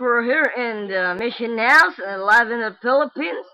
We're here in the Mission House, uh, live in the Philippines.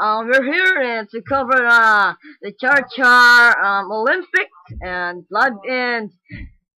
Um, we're here to cover uh, the Char Char um, Olympics and live in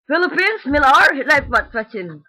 Philippines. Milar, live but fashion.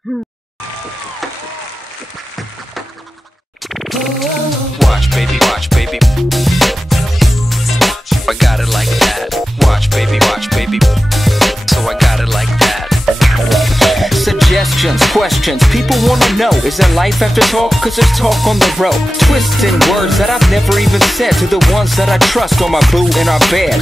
Suggestions, questions, people wanna know Is there life after talk? Cause there's talk on the road. Twisting words that I've never even said To the ones that I trust on my boo in our bed.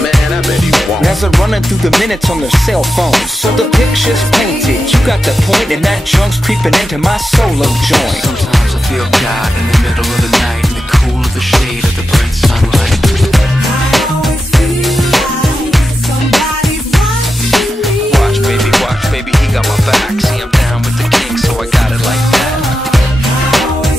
Man, I bet you won't. As they're running through the minutes on their cell phones. So the picture's painted, you got the point And that junk's creeping into my solo joint. Sometimes I feel God in the middle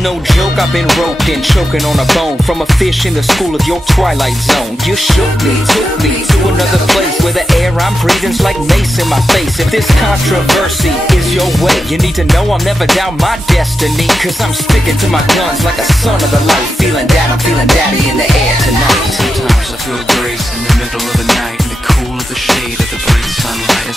No joke, I've been roped in, choking on a bone From a fish in the school of your twilight zone. You shook me, took me to another place Where the air I'm breathing's like mace in my face. If this controversy is your way You need to know I'm never down my destiny Cause I'm sticking to my guns like a son of the light. Feeling that, I'm feeling daddy in the air tonight. Sometimes I feel grace in the middle of the night In the cool of the shade of the sunlight And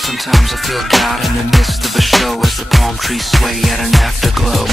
sometimes I feel God in the midst of a show As the palm trees sway at an afterglow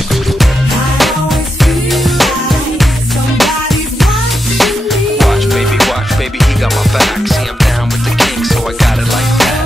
Watch, baby, watch, baby. He got my back. See, I'm down with the king, so I got it like that.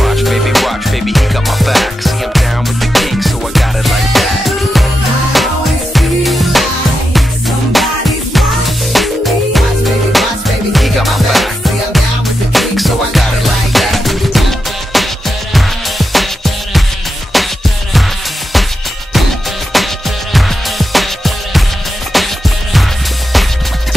Watch, baby, watch, baby. He got my back.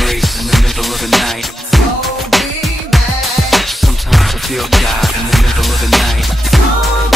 Grace in the middle of the night. Sometimes I feel God in the middle of the night